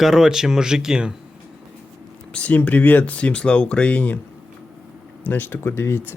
Коротше, мужики. Всім привіт, всім слава Україні. Значить, тако дивіться.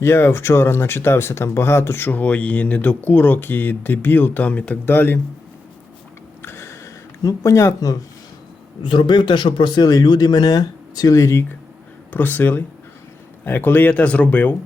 Я вчора начитався там багато чого, і недокурок, і дебіл там і так далі. Ну, понятно. Зробив те, що просили люди мене цілий рік. Просили. А коли я те зробив,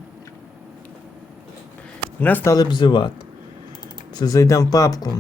мене стали обзивати. Це зайдемо в папку.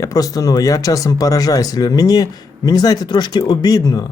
Я просто, ну, я часом поражаюся. Мені, мені знаєте, трошки обідно.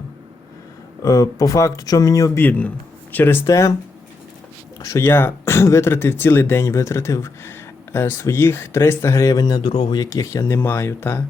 Е, По факту, що мені обідно. Через те, що я витратив цілий день, витратив е, своїх 300 гривень на дорогу, яких я не маю, так?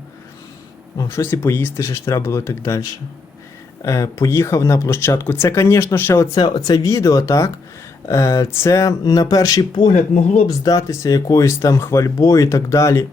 О, щось і поїсти ще ж треба було і так далі. Е, поїхав на площадку. Це, звісно, ще оце, оце відео, так? Це на перший погляд могло б здатися якоюсь там хвальбою і так далі.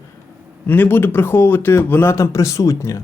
Не буду приховувати, вона там присутня.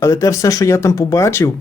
Але те все, що я там побачив,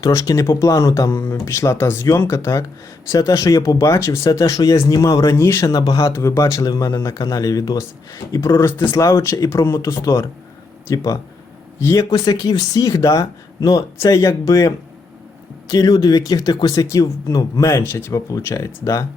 трошки не по плану там пішла та зйомка, так? Все те, що я побачив, все те, що я знімав раніше, набагато ви бачили в мене на каналі відоси. І про Ростиславича, і про Мотостор. Типа, є косяки всіх, да? но це якби ті люди, в яких тих косяків ну, менше, типа, виходить, да?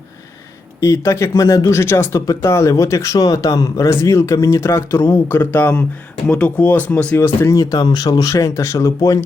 І так як мене дуже часто питали, от якщо там розвілка, міні-трактор Укр, там мотокосмос і остальні там шалушень та шелепонь,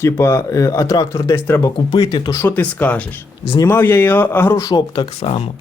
типа, е, а трактор десь треба купити, то що ти скажеш? Знімав я і агрошоп так само.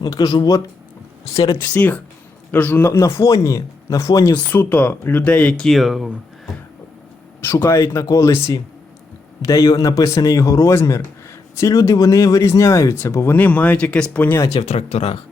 От кажу, от серед всіх кажу, на, на фоні, на фоні суто людей, які е, шукають на колесі, де написаний його розмір. Ці люди вони вирізняються, бо вони мають якесь поняття в тракторах.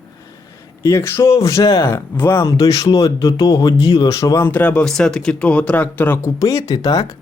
І якщо вже вам дійшло до того діла, що вам треба все-таки того трактора купити, так?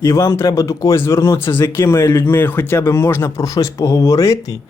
І вам треба до когось звернутися, з якими людьми хоча б можна про щось поговорити,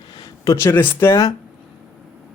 то через те,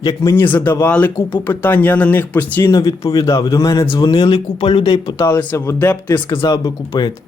як мені задавали купу питань, я на них постійно відповідав. До мене дзвонили купа людей, питалися, де б ти сказав би купити.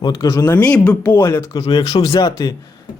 От кажу, на мій би погляд, кажу, якщо взяти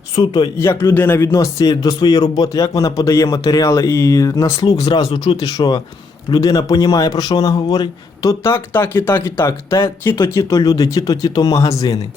суто, як людина відноситься до своєї роботи, як вона подає матеріали, і на слух зразу чути, що людина понімає, про що вона говорить, то так, так і так і так. Ті-то, ті-то люди, ті-то, ті-то магазини.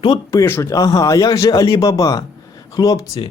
Тут пишуть, ага, а як же Алібаба? Хлопці.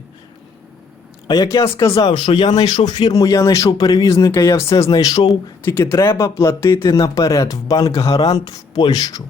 А як я сказав, що я знайшов фірму, я знайшов перевізника, я все знайшов, тільки треба платити наперед в банк Гарант в Польщу.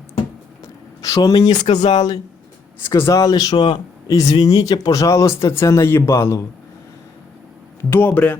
Що мені сказали? Сказали, що ізвініть, пожалуйста, це наїбалово. Добре.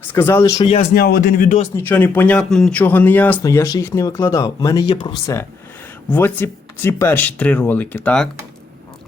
Сказали, що я зняв один відос, нічого не понятно, нічого не ясно, я ж їх не викладав. У мене є про все. Ось ці, ці перші три ролики, так?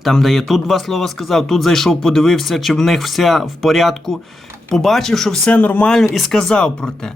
Там, де я тут два слова сказав, тут зайшов, подивився, чи в них все в порядку. Побачив, що все нормально, і сказав про те.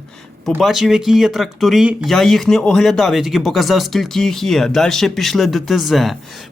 Побачив, які є тракторі, я їх не оглядав, я тільки показав, скільки їх є. Далі пішли ДТЗ,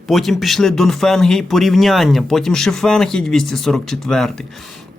потім пішли Донфенги і порівняння, потім Шифенги 244.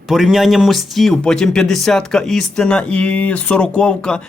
Порівняння мостів, потім 50-ка істина і 40-ка,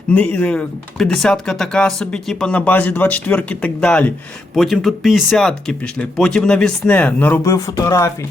50-ка така собі, типу, на базі 24 і так далі. Потім тут 50-ки пішли, потім навісне, наробив фотографій,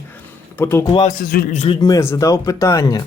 потолкувався з людьми, задав питання.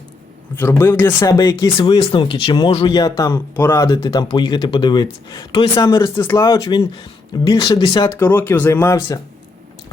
Зробив для себе якісь висновки, чи можу я там порадити, там поїхати подивитися. Той самий Ростиславич, він більше десятка років займався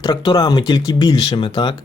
тракторами, тільки більшими, так?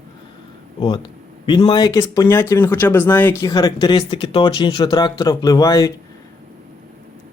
От. Він має якесь поняття, він хоча б знає, які характеристики того чи іншого трактора впливають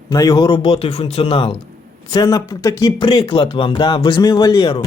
на його роботу і функціонал. Це на такий приклад вам, да? Візьми Валеру.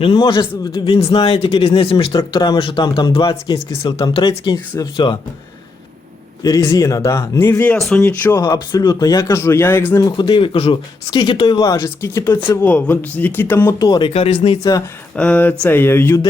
Він може, він знає такі різниці між тракторами, що там, там 20 кінських сил, там 30 кінських сил, все. І резина, да. Ні весу, нічого, абсолютно. Я кажу, я як з ними ходив, я кажу, скільки той важить, скільки той вон- які там мотори, яка різниця е, цей, UD,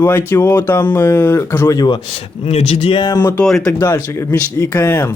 YTO, там, е, кажу, його, GDM мотор і так далі, між ІКМ.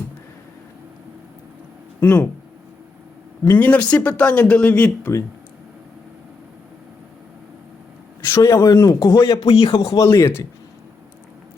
Ну, мені на всі питання дали відповідь. Що я, ну, кого я поїхав хвалити?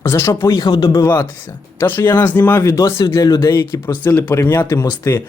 За що поїхав добиватися? Те, що я назнімав відосів для людей, які просили порівняти мости,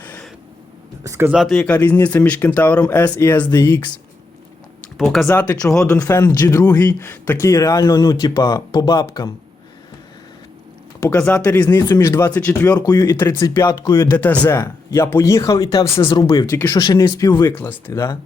сказати, яка різниця між Кентавром S і SDX. Показати, чого Донфен G2 такий реально, ну, типа, по бабкам. показати різницю між 24 і 35 ДТЗ. Я поїхав і те все зробив, тільки що ще не встиг викласти. Да?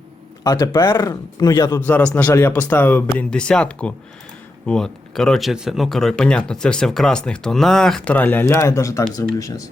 А тепер, ну я тут зараз, на жаль, я поставив, блін, десятку. Вот. Коротше, це, ну, коротше, понятно, це все в красних тонах, траля-ля, я навіть так зроблю зараз.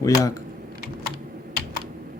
Уяк.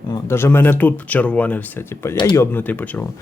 О, даже в мене тут червоне все. Типу, я йобнутий по червоному.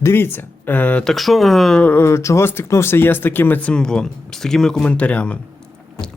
Дивіться, е, так що, е, е, чого стикнувся я з такими цим вон, з такими коментарями.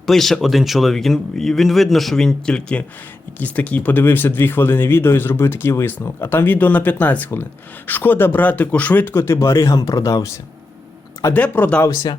Пише один чоловік, він, він видно, що він тільки якийсь такий подивився 2 хвилини відео і зробив такий висновок. А там відео на 15 хвилин. Шкода, братику, швидко ти баригам продався. А де продався?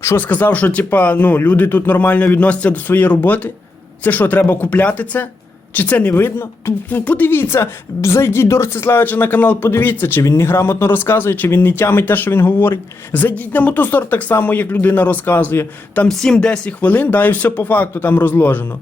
Що сказав, що типа, ну, люди тут нормально відносяться до своєї роботи? Це що, треба купляти це? Чи це не видно? Ту- Подивіться, зайдіть до Ростиславича на канал, подивіться, чи він неграмотно розказує, чи він не тямить те, що він говорить. Зайдіть на мотосор так само, як людина розказує. Там 7-10 хвилин, да, і все по факту там розложено.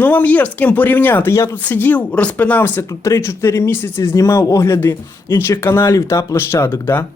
Ну, вам є з ким порівняти. Я тут сидів, розпинався, тут 3-4 місяці знімав огляди інших каналів та площадок, да?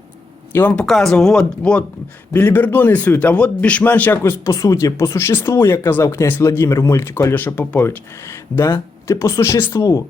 І вам показував, от, от, біліберду несуть, а от більш-менш якось по суті, по существу, як казав князь Владимир в мультику Ольша Попович. Да? Ти по существу.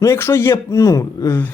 Ну, якщо є, ну, е,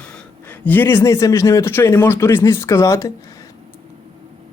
є різниця між ними, то що я не можу ту різницю сказати?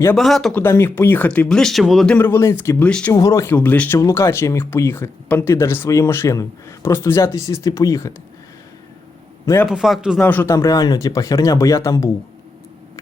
Я багато куди міг поїхати. Ближче в Володимир Волинський, ближче в Горохів, ближче в Лукачі я міг поїхати. Панти навіть своєю машиною. Просто взяти, сісти, поїхати. Ну я по факту знав, що там реально, типа, херня, бо я там був.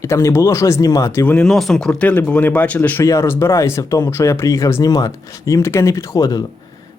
І там не було що знімати. І вони носом крутили, бо вони бачили, що я розбираюся в тому, що я приїхав знімати. Їм таке не підходило.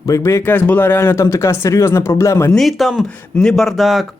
Бо якби якась була реально там така серйозна проблема, ні там, не бардак,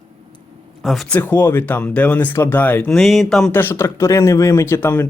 в цехові, там, де вони складають, ні там те, що трактори не вимиті, там,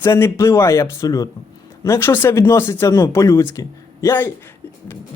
це не впливає абсолютно. Ну, якщо все відноситься ну, по-людськи. Я,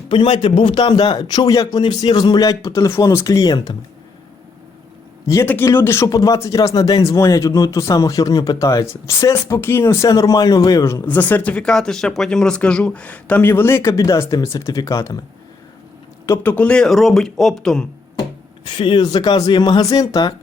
понімаєте, був там, да, чув, як вони всі розмовляють по телефону з клієнтами. Є такі люди, що по 20 разів на день дзвонять, одну і ту саму херню питаються. Все спокійно, все нормально виважено. За сертифікати ще потім розкажу. Там є велика біда з тими сертифікатами. Тобто, коли робить оптом, заказує магазин, так?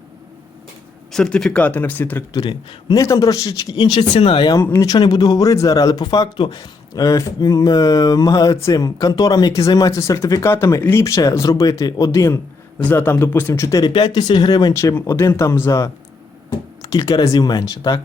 Сертифікати на всі трактори. У них там трошечки інша ціна. Я вам нічого не буду говорити зараз, але по факту е, е, цим конторам, які займаються сертифікатами, ліпше зробити один за там, допустим, 4-5 тисяч гривень, чим один там за кілька разів менше. Так?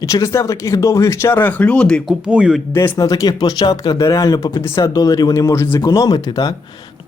І через те в таких довгих чергах люди купують десь на таких площадках, де реально по 50 доларів вони можуть зекономити, так?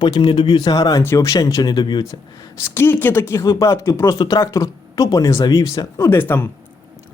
потім не доб'ються гарантії, взагалі нічого не доб'ються. Скільки таких випадків просто трактор тупо не завівся, ну десь там.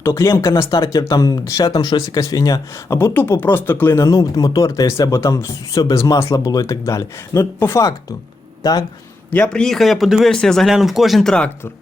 То клемка на стартер, там ще там щось якась фігня. Або тупо просто клинанув мотор та і все, бо там все без масла було і так далі. Ну, по факту, так? Я приїхав, я подивився, я заглянув в кожен трактор.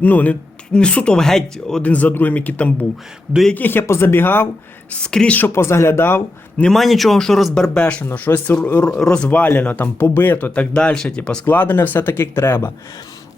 Ну, не, не суто в геть один за другим, який там був. До яких я позабігав, скрізь що позаглядав. Нема нічого, що розбербешено, щось розвалено, там, побито, так далі. Типу, складене все так, як треба.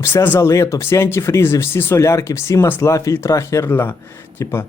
Все залито, всі антифрізи, всі солярки, всі масла, фільтра, херла. Типа,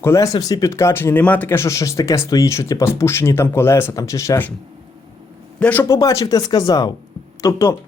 колеса всі підкачені, нема таке, що щось таке стоїть, що типа, спущені там колеса там, чи ще що. Де що побачив, те сказав. Тобто,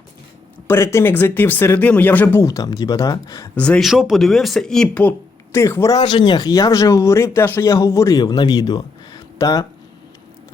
перед тим як зайти всередину, я вже був там, діба, да? зайшов, подивився, і по тих враженнях я вже говорив те, що я говорив на відео. Та?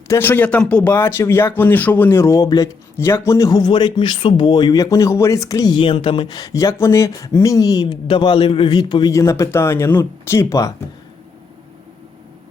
Те, що я там побачив, як вони, що вони роблять, як вони говорять між собою, як вони говорять з клієнтами, як вони мені давали відповіді на питання. Ну, типа,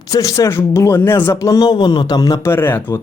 це ж все ж було не заплановано там наперед. От,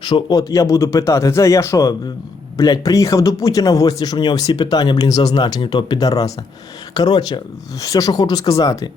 що от я буду питати, це я що, блядь, приїхав до Путіна в гості, що в нього всі питання, блін, зазначені, того підараса. Коротше, все, що хочу сказати.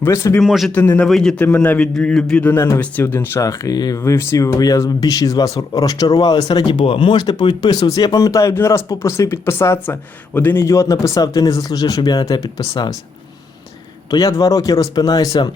Ви собі можете ненавидіти мене від любві до ненависті один шах. І ви всі, я більшість з вас розчарувалися, раді Бога. Можете повідписуватися. Я пам'ятаю, один раз попросив підписатися. Один ідіот написав, ти не заслужив, щоб я на тебе підписався. То я два роки розпинаюся,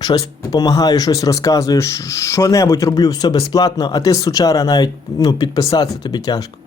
щось допомагаю, щось розказую, що-небудь роблю все безплатно, а ти, сучара, навіть ну, підписатися тобі тяжко.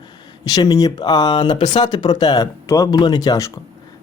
І ще мені а написати про те, то було не тяжко.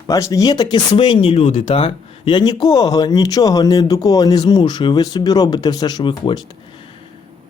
Бачите, є такі свинні люди, так? Я нікого, нічого ні до кого не змушую. Ви собі робите все, що ви хочете.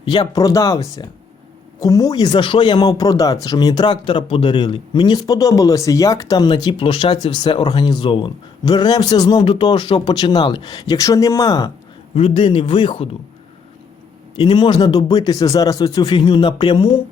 Я продався. Кому і за що я мав продатися, що мені трактора подарили. Мені сподобалося, як там на тій площадці все організовано. Вернемося знов до того, що починали. Якщо нема в людини виходу, І не можна добитися зараз оцю фігню напряму,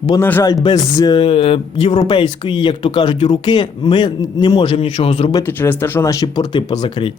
бо, на жаль, без е, європейської, як то кажуть, руки ми не можемо нічого зробити через те, що наші порти позакриті.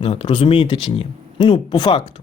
От, розумієте чи ні? Ну, по факту.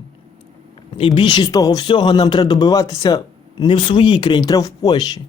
І більшість того всього нам треба добиватися не в своїй країні, треба в Польщі.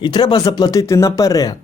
І треба заплатити наперед.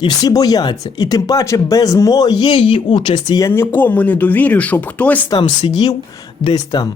І всі бояться. І тим паче без моєї участі я нікому не довірю, щоб хтось там сидів десь там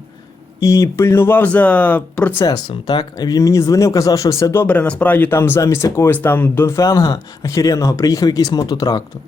і пильнував за процесом. Так? Він мені дзвонив, казав, що все добре. Насправді там замість якогось там Донфенга ахіренного приїхав якийсь мототрактор.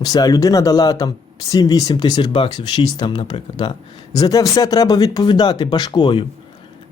Все, а людина дала там 7-8 тисяч баксів, 6 там, наприклад. Да. За те все треба відповідати башкою.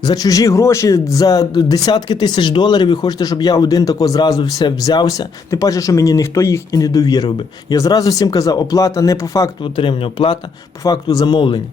За чужі гроші, за десятки тисяч доларів, і хочете, щоб я один тако зразу все взявся. Тим паче, що мені ніхто їх і не довірив би. Я зразу всім казав, оплата не по факту отримання, оплата по факту замовлення.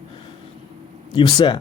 І все.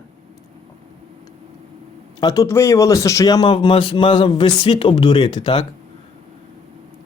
А тут виявилося, що я мав, мав, мав весь світ обдурити, так?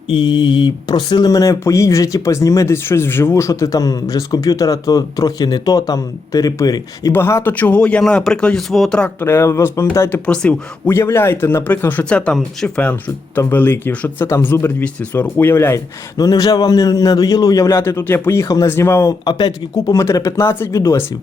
І просили мене поїдь вже, типу, зніми десь щось вживу, що ти там вже з комп'ютера, то трохи не то, там тири-пири. І багато чого я на прикладі свого трактора, я вас пам'ятаєте, просив. Уявляйте, наприклад, що це там шифен, що там великий, що це там Зубр 240. Уявляйте. Ну невже вам не надоїло уявляти? Тут я поїхав, назнімав опять купу матеріалу, 15 відосів.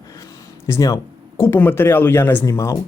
Зняв. Купу матеріалу я назнімав,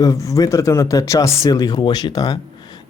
е, витратив на те час, сили і гроші, так?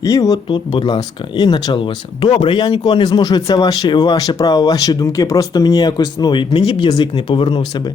І от тут, будь ласка, і почалося. Добре, я нікого не змушую, це ваші, ваше право, ваші думки. Просто мені якось, ну, мені б язик не повернувся би.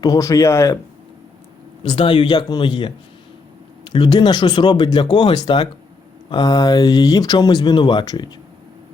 Того, що я знаю, як воно є. Людина щось робить для когось, так? А її в чомусь звинувачують.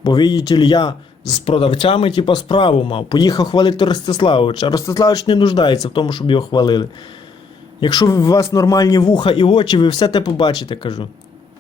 Бо видите я з продавцями, типу, справу мав. Поїхав хвалити Ростиславовича. Ростиславович не нуждається в тому, щоб його хвалили. Якщо у вас нормальні вуха і очі, ви все те побачите, кажу.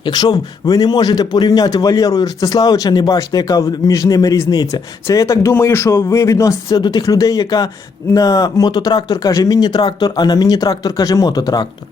Якщо ви не можете порівняти Валеру і Ростиславовича, не бачите, яка між ними різниця. Це я так думаю, що ви відноситеся до тих людей, яка на мототрактор каже міні-трактор, а на міні-трактор каже мототрактор.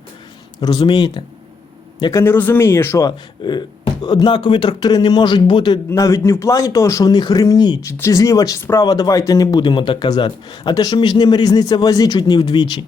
Розумієте? Яка не розуміє, що е, однакові трактори не можуть бути навіть не в плані того, що в них ремні, чи, чи зліва, чи справа, давайте не будемо так казати. А те, що між ними різниця в вазі чуть не вдвічі.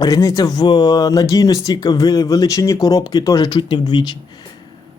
Різниця в е, надійності в величині коробки теж чуть не вдвічі.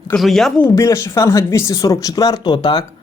Кажу, я був біля Шефенга 244-го, так?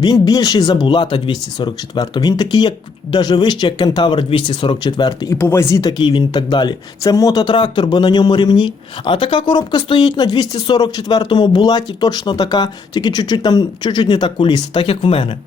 Він більший за Булата 244-го. Він такий, як навіть вищий, як Кентавр 244 і по вазі такий він і так далі. Це мототрактор, бо на ньому ремні. А така коробка стоїть на 244-му Булаті, точно така, тільки чуть-чуть там, чуть-чуть не так куліса, так як в мене.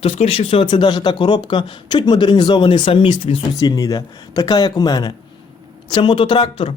То, скоріше всього, це навіть та коробка, чуть модернізований сам міст, він суцільний йде. Така, як у мене. Це мототрактор.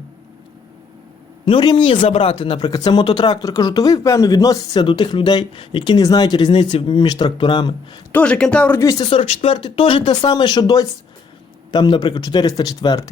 Ну, рівні забрати, наприклад, це мототрактор. Кажу, то ви, певно, відноситеся до тих людей, які не знають різниці між тракторами. Тоже Кентавр 244 теж те саме, що Дойц, там, наприклад, 404.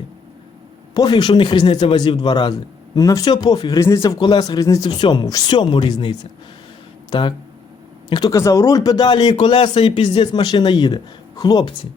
Пофіг, що в них різниця вазів два рази. Ну, На все пофіг, різниця в колесах, різниця в всьому. Всьому різниця. Так. І хто казав, руль, педалі і колеса, і піздець машина їде. Хлопці.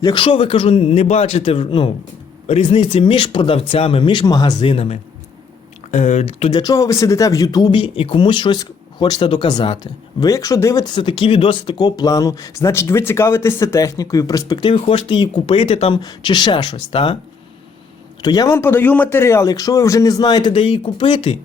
Якщо ви кажу, не бачите ну, різниці між продавцями, між магазинами, е, то для чого ви сидите в Ютубі і комусь щось хочете доказати? Ви, якщо дивитеся такі відоси такого плану, значить ви цікавитеся технікою, в перспективі хочете її купити там чи ще щось, так? То я вам подаю матеріал, якщо ви вже не знаєте, де її купити.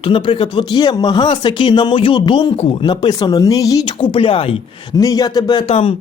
То, наприклад, от є магаз, який, на мою думку, написано: не їдь купляй, не я тебе там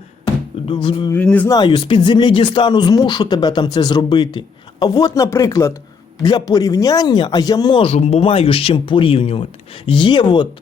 не знаю, з-під землі дістану, змушу тебе там це зробити. А от, наприклад, для порівняння, а я можу, бо маю з чим порівнювати, є от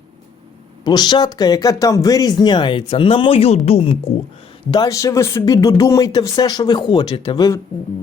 площадка, яка там вирізняється, на мою думку. Далі ви собі додумайте все, що ви хочете. Ви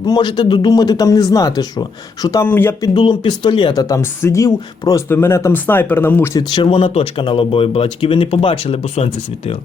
можете додумати там не знати що. Що там я під дулом пістолета там сидів, просто мене там снайпер на мушці, червона точка на лобові була, тільки ви не побачили, бо сонце світило.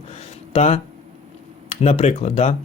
Та? Наприклад, да?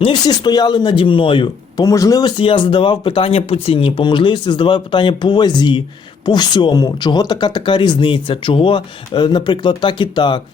Не всі стояли наді мною. По можливості я задавав питання по ціні, по можливості задавав питання по вазі, по всьому. Чого така така різниця, чого, е, наприклад, так і так.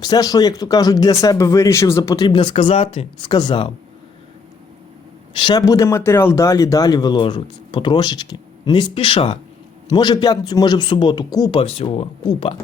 Все, що, як то кажуть, для себе вирішив за потрібне сказати, сказав. Ще буде матеріал далі, далі виложуватися. Потрошечки. Не спіша. Може в п'ятницю, може в суботу. Купа всього. Купа.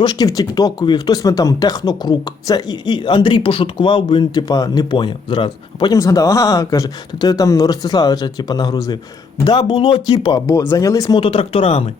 Трошки в Тіктокові, хтось мене там технокрук. Це і, і Андрій пошуткував, бо він, типа, не поняв зразу. А потім згадав, ага, каже, то ти там Ростиславича, типа, нагрузив. Да, було, типа, бо зайнялись мототракторами.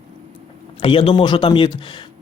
А я думав, що там є.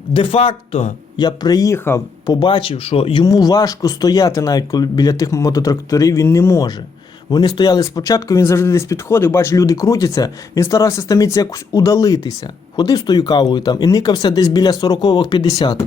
Де-факто я приїхав, побачив, що йому важко стояти навіть біля тих мототракторів він не може. Вони стояли спочатку, він завжди десь підходив, бачив, люди крутяться, він старався стаміться якось удалитися. Ходив з тою кавою там і никався десь біля 40-х 50-х.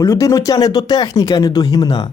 Людину тяне до техніки, а не до гімна.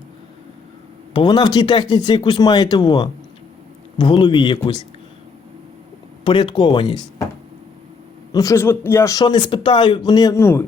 Бо вона в тій техніці якусь має того, в голові якусь порядкованість. Ну, щось, от, я що не спитаю, вони, ну,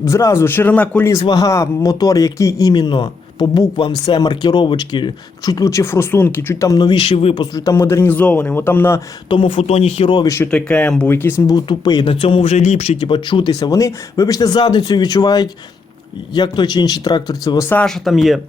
зразу ширина коліс, вага, мотор, який іменно. По буквам все, маркіровочки, чуть лучше фрусунки, чуть там новіший випуск, чуть там модернізований. От там на тому фотоні хіровіші той КМ був, якийсь він був тупий, на цьому вже ліпше, типу, чутися. Вони, вибачте, задницю відчувають, як той чи інший трактор, це Саша там є.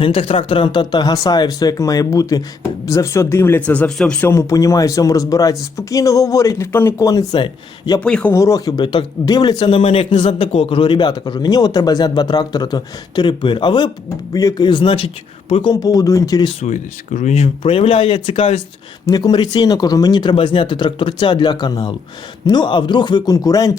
Він тих трактором та, та гасає, все як має бути. За все дивляться, за все всьому понімають, всьому розбираються. Спокійно говорять, ніхто не цей. Я поїхав в горохів, блядь, так дивляться на мене, як не знати на кого. Кажу, ребята, кажу, мені от треба зняти два трактора, то терепир. А ви, як, значить, по якому поводу інтересуєтесь? Кажу, «І проявляє цікавість некомерційно, кажу, мені треба зняти тракторця для каналу. Ну, а вдруг ви конкурент,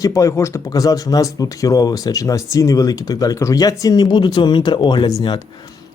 типа, і хочете показати, що у нас тут хірово все, чи у нас ціни великі і так далі. Кажу, я цін не буду, це мені треба огляд зняти.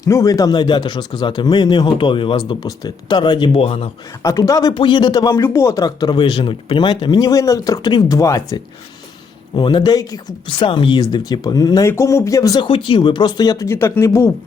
Ну, ви там знайдете, що сказати. Ми не готові вас допустити. Та раді Бога нахуй. А туди ви поїдете, вам любого трактора виженуть. Понімаєте? Мені ви на тракторів 20. О, на деяких сам їздив, типу. На якому б я б захотів. би. Просто я тоді так не був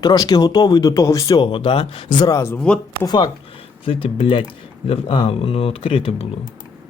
трошки готовий до того всього, да? Зразу. От по факту. Знаєте, блядь. А, воно відкрите було.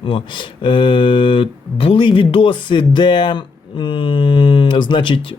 О. Е, були відоси, де. М, значить.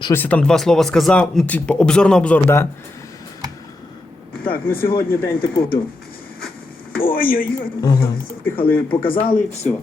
Щось я там два слова сказав. Ну, типу, обзор на обзор, да? Так, ну сьогодні день такого. Ой-ой-ой. Ага. Приїхали, показали, все.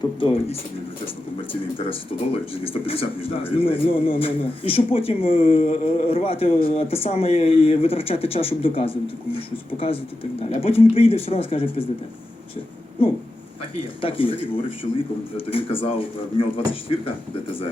Тобто. Собі чесно комерційний інтерес 100 доларів, чи 150 між нами. Ну, ну, ну, ну, ну. І щоб потім е, е, рвати е, те саме і витрачати час, щоб доказувати комусь щось, показувати і так далі. А потім приїде, все одно скаже пиздете. Все. Ну, Так і є. так і є. Кстати, говорив з чоловіком, то він казав, е, в нього 24-ка ДТЗ.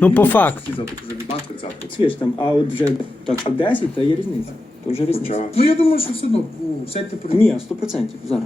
Ну, по факту. хотів за таку за 15 Свіж там, а от вже так що 10, то є різниця. То вже різниця. Хоча Ну я думаю, що все одно о, сядьте при Ні, 100% зараз.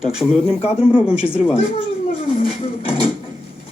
Так що ми одним кадром робимо чи зриваємо?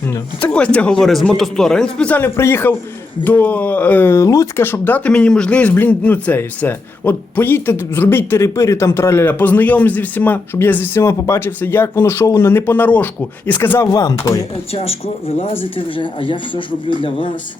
Ну. Це Костя говорить з мотостора. Він спеціально приїхав до е, Луцька, щоб дати мені можливість, блін, ну це і все. От поїдьте, зробіть терепирі там траляля, познайомся зі всіма, щоб я зі всіма побачився, як воно, що воно, не понарошку. І сказав вам той. Тяжко вилазити вже, а я все ж роблю для вас.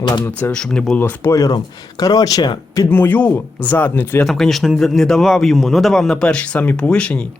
Ладно, це щоб не було спойлером. Коротше, під мою задницю, я там, звісно, не не давав йому, але давав на першій самій повишеній.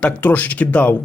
Так трошечки дав.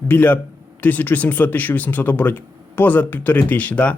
Біля 1700-1800 оборотів. Поза півтори тисячі, да?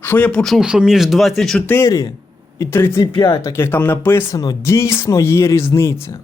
Що я почув, що між 24 і 35, так як там написано, дійсно є різниця.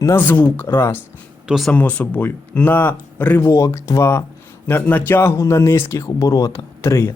На звук раз, то само собою. На ривок два. На, на тягу на низьких оборотах три.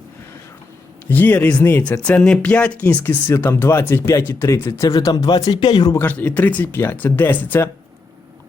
Є різниця. Це не 5 кінських сил, там 25 і 30. Це вже там 25, грубо кажучи, і 35. Це 10. Це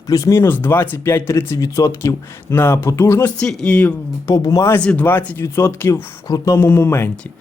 плюс-мінус 25-30% на потужності і по бумазі 20% в крутному моменті.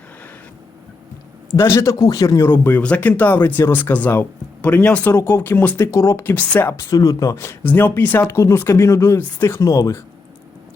Даже таку херню робив, за кентавриці розказав. Порівняв сороковки, мости, коробки, все абсолютно. Зняв 50-ку одну з кабіну з тих нових.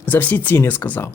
За всі ціни сказав.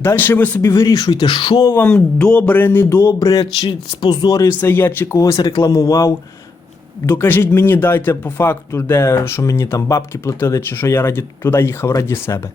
Далі ви собі вирішуєте, що вам добре, недобре, чи спозорився я, чи когось рекламував. Докажіть мені, дайте по факту, де, що мені там бабки платили, чи що я раді, туди їхав раді себе.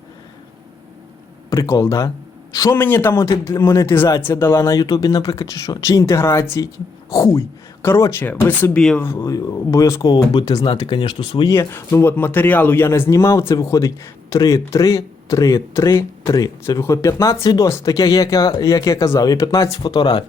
Прикол, да? Що мені там монетизація дала на Ютубі, наприклад, чи що? Чи інтеграції? Хуй. Коротше, ви собі обов'язково будете знати, звісно, своє. Ну от матеріалу я не знімав, це виходить 3, 3, 3, 3, 3. Це виходить 15 відосів, так як, я, як я казав, і 15 фотографій.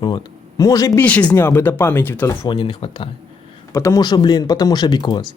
От. Може більше зняв би до пам'яті в телефоні не вистачає. Потому що, блін, потому що бікоз.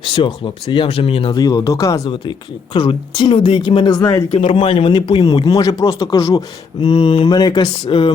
Все, хлопці, я вже мені надоїло доказувати. Кажу, ті люди, які мене знають, які нормальні, вони поймуть. Може, просто кажу, в мене якась е,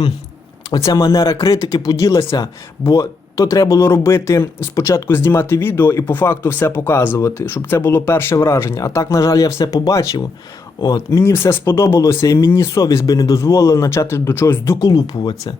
оця манера критики поділася, бо то треба було робити спочатку знімати відео і по факту все показувати, щоб це було перше враження. А так, на жаль, я все побачив. От, мені все сподобалося, і мені совість би не дозволила почати до чогось доколупуватися.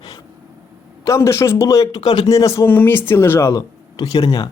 Там, де щось було, як то кажуть, не на своєму місці лежало, то херня.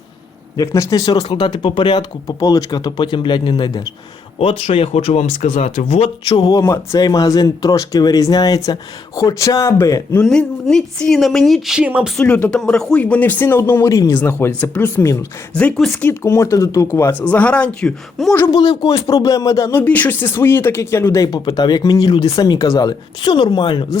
Як почнешся розкладати по порядку, по полочках, то потім, блядь, не знайдеш. От що я хочу вам сказати. От чого цей магазин трошки вирізняється. Хоча би, ну не, не цінами, нічим абсолютно. Там рахуй, вони всі на одному рівні знаходяться, плюс-мінус. За якусь скидку можете дотолкуватися. За гарантію, може були в когось проблеми, да. Ну більшості свої, так як я людей попитав, як мені люди самі казали. Все нормально. За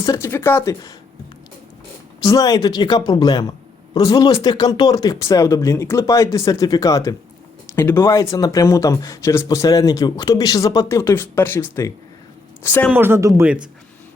сертифікати знаєте, яка проблема. Розвелось тих контор, тих псевдо, блін, і клепають ті сертифікати. І добивається напряму там через посередників. Хто більше заплатив, той перший встиг. Все можна добити.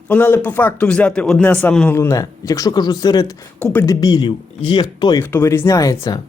Але по факту взяти одне саме головне. Якщо кажу, серед купи дебілів є той, хто вирізняється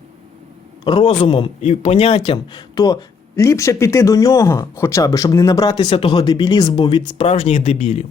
розумом і поняттям, то ліпше піти до нього, хоча б, щоб не набратися того дебілізму від справжніх дебілів.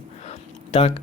Так?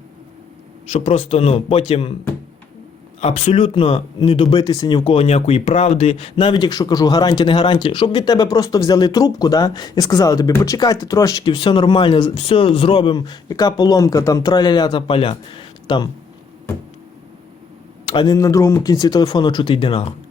Щоб просто ну, потім абсолютно не добитися ні в кого ніякої правди. Навіть якщо кажу гарантія, не гарантія, щоб від тебе просто взяли трубку да, і сказали тобі, почекайте трошечки, все нормально, все зробимо, яка поломка, там траля та паля. Там. А не на другому кінці телефону чути йди нахуй.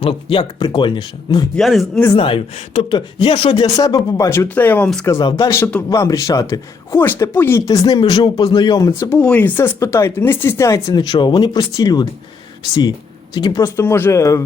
Ну, як прикольніше. Ну, я не, не знаю. Тобто, я що для себе побачив, те я вам сказав. Далі то вам рішати. Хочете, поїдьте з ними вживу познайомитися, поговоріть, все спитайте, не стісняйте нічого. Вони прості люди. Всі. Тільки просто, може, е,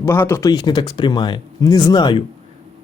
багато хто їх не так сприймає. Не знаю.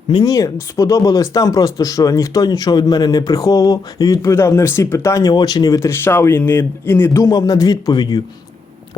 Мені сподобалось там просто, що ніхто нічого від мене не приховував і відповідав на всі питання, очі не витріщав і не, і не думав над відповіддю.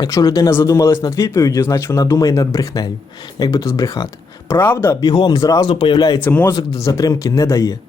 Якщо людина задумалась над відповіддю, значить вона думає над брехнею. Як би то збрехати. Правда, бігом зразу появляється мозок, затримки не дає.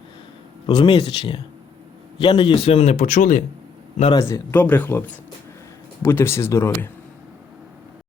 Розумієте чи ні? Я надіюсь, ви мене почули. Наразі добре, хлопці. Будьте всі здорові.